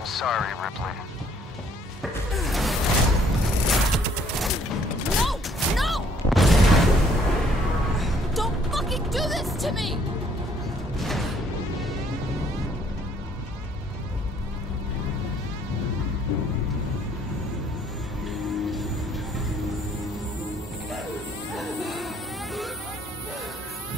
I'm sorry, Ripley. No! No! Don't fucking do this to me!